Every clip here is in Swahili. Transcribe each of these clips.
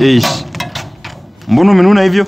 Eish. Mbona umenuna hivyo?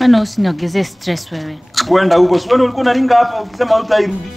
Bana, usiniongezee stress wewe. Kwenda huko. Si wewe ulikuwa unaringa hapa ukisema hutairudi.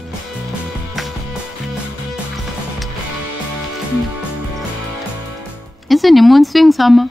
Hizi ni mood swings ama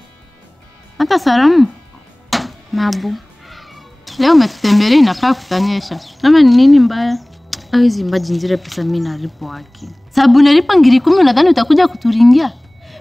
hata salamu? Mabu, leo umetutembelea, inakaa kutanyesha ama ni nini mbaya? Au hizi mbaji nzire pesa mimi nalipo haki sababu nalipa ngiri kumi, unadhani utakuja kuturingia?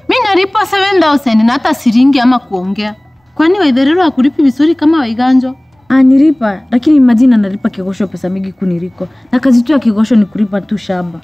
Mi nalipa 7000 na hata siringi ama kuongea. Kwani waidherero akulipi vizuri kama waiganjo? Anilipa lakini majina nalipa kigosho pesa mingi kuniriko, na kazi tu ya kigosho ni kulipa tu shamba.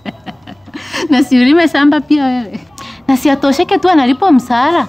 na siulime shamba pia wewe, na siatosheke tu analipa msara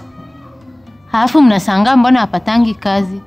halafu mnashangaa mbona hapatangi kazi.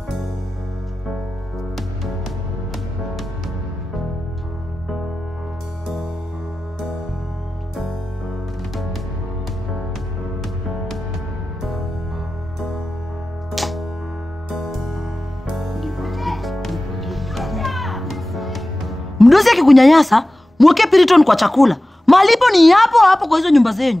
Mdosi akikunyanyasa mweke piriton kwa chakula. Malipo ni yapo hapo kwa hizo nyumba zenyu.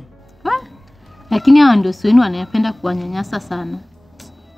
Lakini hawa ndosi wenu wanayapenda kuwanyanyasa sana.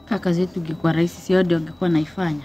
Kaka zetu ingekuwa rahisi, sio ndio angekuwa naifanya.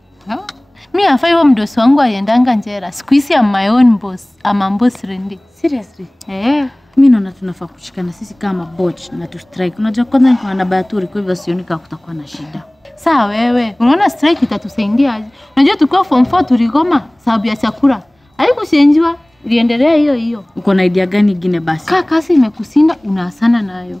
Mi afaa hivyo mdosi wangu aiendanga njera. Siku hizi am my own boss, ama boss rendi. Seriously? Eh. Mi naona tunafaa kushikana sisi kama bot na tu strike. Unajua kwanza niko na Bayaturi, kwa hivyo sioni kama kutakuwa na shida. Sawa wewe, unaona strike itatusaidia aje? Unajua tukiwa form 4 tuligoma sababu ya chakula. Haikushenjwa, iliendelea hiyo hiyo. Uko na idea gani ingine basi? Kaa kasi imekusinda unaasana nayo.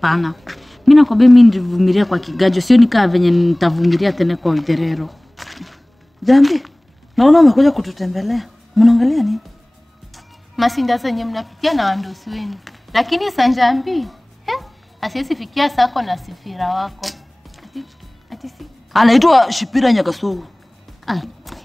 Pana. Mi nakwambia mi nilivumilia kwa kigajo, sio nikaa venye nitavumilia tena kwa uderero Jambi, naona umekuja kututembelea. Mnaangalia nini? Masinda zenye mnapitia na wandosi wenu. Lakini sanjambi, eh, asiwezi fikia sako na sifira wako. Ati. Anaitwa Shipira Nyakasugu. Ah,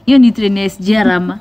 hiyo ni treni ya SGR ama?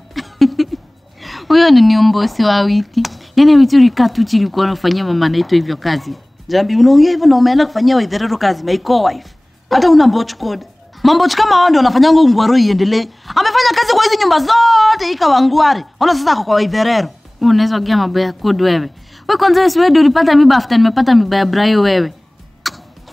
Huyo ni niumbosi wa witi. Yaani witi ulikaa tu chini ukaona unafanyia mama anaitwa hivyo kazi. Jambi, unaongea hivyo na umeenda kufanyia Waitherero kazi, my co-wife. Hata una mboch code. Mamboch kama hao ndio wanafanyanga ngwaro iendelee. Amefanya kazi kwa hizi nyumba zote ika wangware. Ona sasa ako kwa Waitherero. Unaweza ongea mambo ya code wewe. Wewe kwanza wewe ulipata miba after nimepata miba ya Brayo wewe.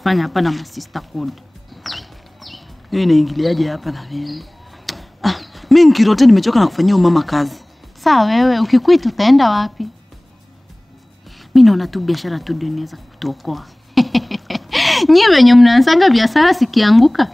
Fanya hapa na masista code. Hiyo inaingiliaje hapa na wewe? Ah, mimi nkirote nimechoka na kufanyia umama kazi. Sawa wewe ukikwita utaenda wapi? Mimi naona tu biashara tu ndio inaweza kutuokoa. Nyie wenye mnaanzanga biashara sikianguka.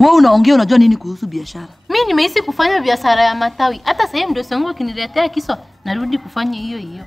Wewe unaongea unajua nini kuhusu biashara? Mi nimehisi kufanya biashara ya matawi. Hata sasa hivi mdosi wangu akiniletea kiswa narudi kufanya hiyo hiyo.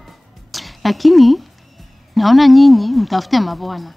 Lakini naona nyinyi mtafute mabwana.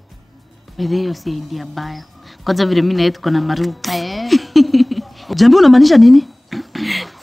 Wewe hiyo si idea baya. Kwanza vile mimi na yeye tuko na maru. Eh. Jambo unamaanisha nini?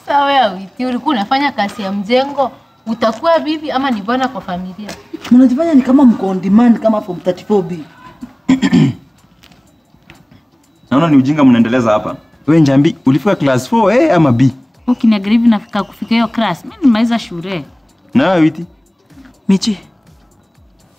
Sawa ya witi, ulikuwa unafanya kazi ya mjengo, utakuwa bibi ama ni bwana kwa familia? Mnajifanya ni kama mko on demand kama form 34B. Naona ni ujinga mnaendeleza hapa. Wewe Njambi, ulifika class 4 A ama B? ukinagrivi nafika kufika hiyo class. Mimi nimaliza shule. Na wewe Witi? Michi.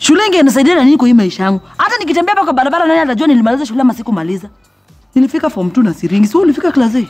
Shule ingenisaidia na nini kwa hii maisha yangu? Hata nikitembea hapa kwa barabara nani atajua nilimaliza shule ama sikumaliza? Nilifika form 2 na siringi. Sio ulifika class 8?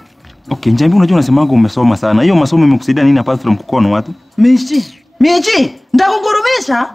Okay, Njambi unajua unasemanga umesoma sana. Hiyo masomo imekusaidia nini apart from kukono watu? Michi. Michi, ndakugurumisha.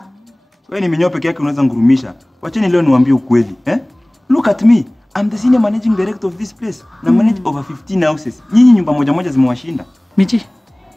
Wewe ni minyoo peke yake unaweza ngurumisha. Wacheni leo niwaambie ukweli, eh? Look at me. I'm the senior managing director of this place. Na manage over 15 houses. Nyinyi nyumba moja moja zimewashinda. Michi.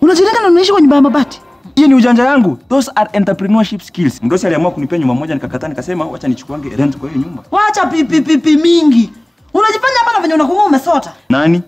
Unajilenga na unaishi kwa nyumba ya mabati? Hiyo ni ujanja yangu. Those are entrepreneurship skills. Mdosi aliamua kunipea nyumba moja nikakataa nikasema wacha nichukuange rent kwa hiyo nyumba. Wacha pipi pipi mingi. Unajifanya hapa na venye unakuwa umesota. Nani?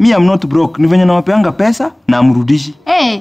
Mi am not broke. Ni venye nawapeanga pesa na amrudishi. Hey,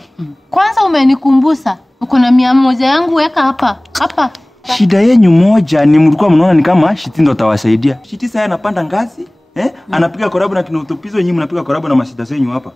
kwanza umenikumbusa. Uko na mia moja yangu weka hapa. Hapa. Shida yenyu moja ni mlikuwa mnaona ni kama Shiti ndo atawasaidia. Shiti sasa anapanda ngazi, eh? Anapiga korabu na kina utupizo, nyinyi mnapiga korabu na mashida zenyu hapa.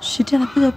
Shiti anapiga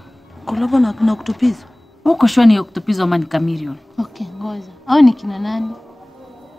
kolabo na, na kutupiza. Uko shwani kutupizwa ama ni Chameleone. Okay, ngoja. Au ni kina nani?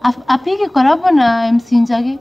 Af- Apige korabo na MC Njagi.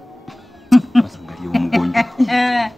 Angalia mgonjwa.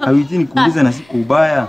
Hawiti nikuuliza na siku ubaya.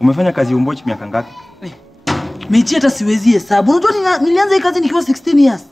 Umefanya kazi ya umbochi miaka ngapi? Mechi hata siwezi hesabu. Unajua nilianza hii kazi nikiwa 16 years.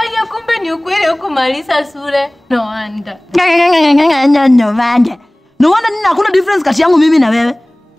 Aya, kumbe ni ukweli hukumaliza Sule. No wonder. Nyonyo mande. No wonder nini hakuna difference kati yangu mimi na wewe.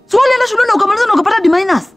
Si ulienda shuleni ukamaliza na ukapata D minus?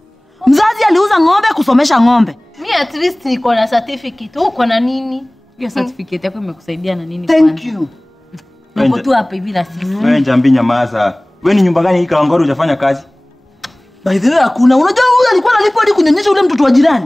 Mzazi aliuza ng'ombe kusomesha ng'ombe. Mimi at least niko na certificate. Uko na nini? Hiyo certificate yako imekusaidia na nini thank you. Niko tu hapa hivi na sisi. Wewe njambi nyamaza. Wewe ni nyumba gani hii Kawangware hujafanya kazi? by the way hakuna. Unajua huyu alikuwa analipwa hadi kunyonyesha ule mtoto wa jirani.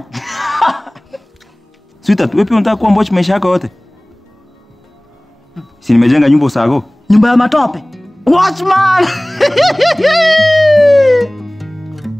Sweetheart, wewe pia unataka kuwa mbochi maisha yako yote? Si nimejenga nyumba usago. nyumba ya matope watchman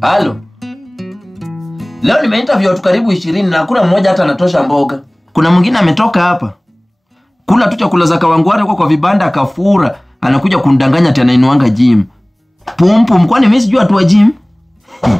Halo. Leo nimeinterview watu karibu ishirini na hakuna mmoja hata anatosha mboga. Kuna mwingine ametoka hapa kula tu chakula za Kawangware huko kwa vibanda akafura, anakuja kundanganya ati anainuanga gym. Pumpum, kwani mimi sijui watu wa gym? Hmm.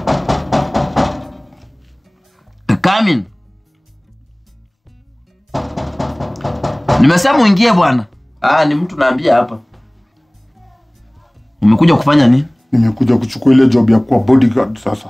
Kamin. Nimesema uingie bwana. Ah, ni mtu naambia hapa. Umekuja kufanya nini? nimekuja kuchukua ile job ya kuwa bodyguard sasa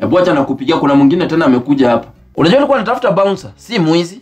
Hebu acha nakupigia, kuna mwingine tena amekuja hapa. Unajua nilikuwa natafuta bouncer, si mwizi.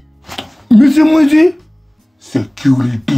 Mimi si mwizi security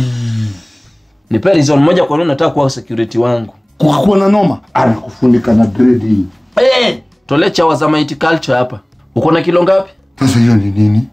Nipe reason moja kwa nini nataka kuwa security wangu. kukakuwa na noma anakufunika na dredi Hey, tole chawa za maiti culture hapa. Uko na kilo ngapi? sasa hiyo ni nini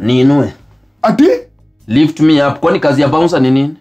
Niinue. ati Lift me up. Kwani kazi ya bouncer ni nini?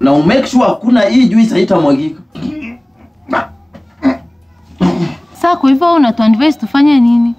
Na umake sure hakuna hii juice haitamwagika. Sasa kwa hivyo unatuadvise tufanye nini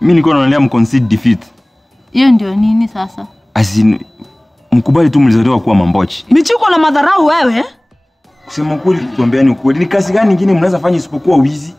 Mimi nilikuwa naonelea mconcede defeat. hiyo ndio nini sasa Azin mkubali tu mlizaliwa kuwa mambochi. michiko na madharau wewe Kusema kweli, tuambiani ukweli, ni kazi gani nyingine mnaweza fanya isipokuwa wizi?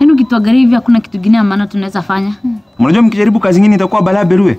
yaani ukituangalia hivi hakuna kitu kingine maana tunaweza fanya Mnajua mkijaribu kazi nyingine itakuwa balaa berue.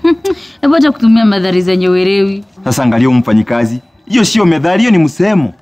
hebu acha kutumia madhari zenye uelewi. Sasa angalia umfanyikazi mfanyikazi, hiyo sio methali, hiyo ni msemo.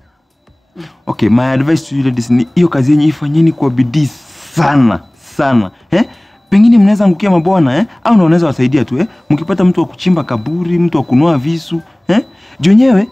Okay, my advice to you ladies ni hiyo kazi yenye ifanyeni kwa bidii sana sana eh? Pengine mnaweza angukia mabwana eh? Au na unaweza wasaidia tu eh? Mkipata mtu wa kuchimba kaburi, mtu wa kunoa visu eh? Jonyewe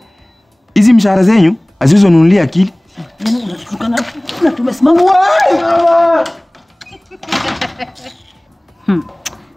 hizi mshahara zenyu hazizonunulia akili. Tumesimama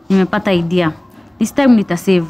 nimepata idea this time nitasave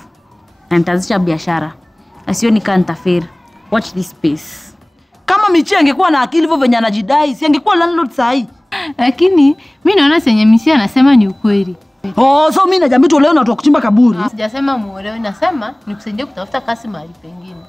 na nitaanzisha biashara asioni kaa nitaferi watch this space. Kama michi angekuwa na akili hivyo venye anajidai si angekuwa landlord sahii lakini mi naona senye Michi anasema ni ukweli. Oh, so mi na tu tuleo na watu kuchimba kaburi? Sijasema muolewe nasema nikusaidie kutafuta kasi mahali pengine.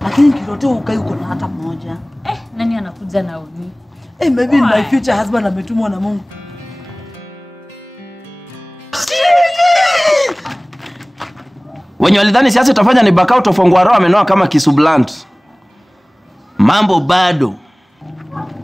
Lakini kirote ukai uko na hata mmoja. Eh, nani anakuja na uni? Hey, maybe Why? my future husband ametumwa na mungu Wenye walidhani siasa itafanya ni bakao out of amenoa kama kisublant. Mambo bado.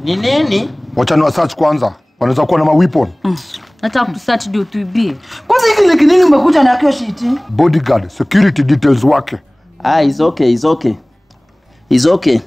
Ni nini? wachani wa search kwanza wanaweza kuwa na mawipon nataka ku search ndio tuibie kwanza hiki liki nini umekuja na kesho iti bodyguard security details wake Ah, is okay, is okay. is okay.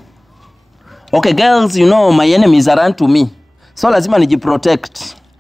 Okay, girls, you know my enemies are unto me. So lazima nijiprotect.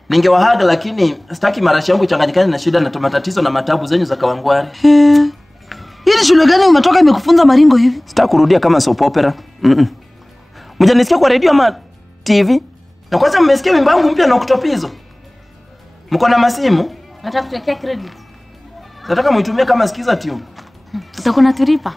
Ningewahaga lakini sitaki marashi yangu ichanganyikane na shida na matatizo na matabu zenyu za Kawangware. Hii shule gani umetoka imekufunza maringo hivi Sitaki kurudia kama soap opera. Mm -mm. Mjanisikia kwa radio ama TV? Na kwanza mmesikia wimbo wangu mpya na kutopizo. Mko na masimu? nataka kutuwekea credit Nataka muitumie kama sikiza tune. utakuwa na turipa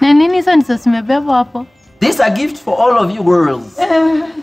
na nini hizo ndizo zimebebwa hapo This a gift for all of you girls.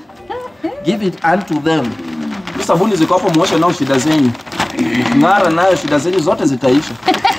Give it unto them. Sabuni ziko hapo muoshe nao shida zenyu. Ng'ara nayo shida zenyu zote zitaisha.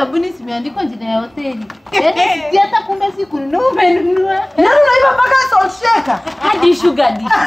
sabuni zimeandikwa jina ya hoteli yaani hata kumbe si kununua umenunua nani unaiva mpaka sosheka. hadi sugar dish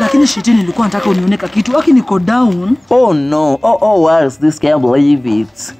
lakini shiti nilikuwa nataka unioneka kitu aki niko down Oh no. Oh oh worse. This can't believe it.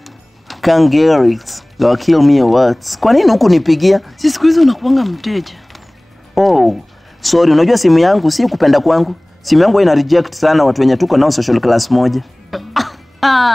Can't get it. They'll kill me or what? Kwa nini huku nipigia? si siku hizi unakuanga mteja Oh, sorry, unajua simu yangu si kupenda kwangu. Simu yangu ina reject sana watu wenye tuko nao social class moja.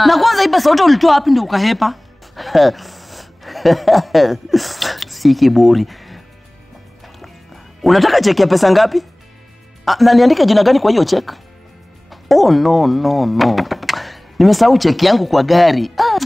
na kwanza ipe sauti ulitoa wapi ndio ukahepa si kiburi. Unataka cheki ya pesa ngapi? Ah, na niandike jina gani kwa hiyo cheki? Oh no no no. Nimesahau cheki yangu kwa gari. Ah,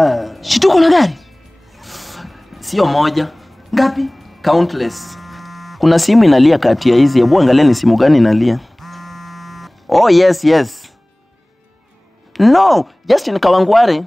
Ah. Shituko na gari sio moja, ngapi countless. Kuna simu inalia kati ya hizi. Hebu angalia ni simu gani inalia. Oh yes yes. No, just in Kawangware,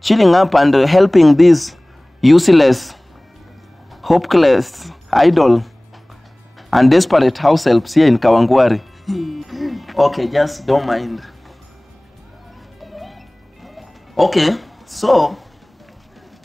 chilling up and helping this useless, hopeless, idol and desperate house helps here in Kawangware. okay, just don't mind. Okay, so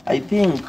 I think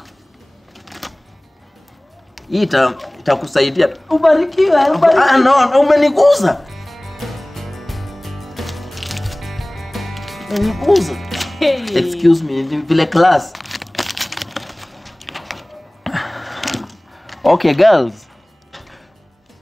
hii ita- itakusaidia. Ubarikiwe, ubarikiwe. Ah, no, no, umeniguza. Umeniguza. Excuse me, ni vile class. Okay, girls.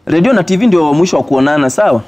Radio na TV ndio mwisho wa kuonana, sawa?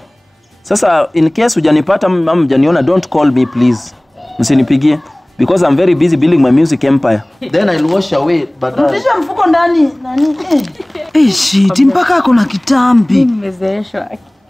Sasa in case hujanipata ama hujaniona, don't call me please. Msinipigie because I'm very busy building my music empire. Then I'll wash away but rudisha mfuko ndani nani eh. shit, shiti mpaka ako na kitambi Nimezeeshwa.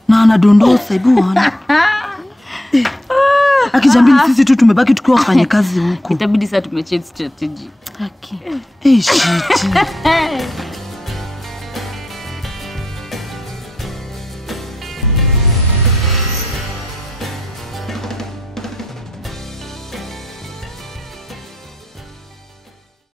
na anadondosa hebu ona Eh, akijambili sisi tu tumebaki tukiwa wafanya kazi huko. Itabidi sasa tumechange strategy. Eh, shiti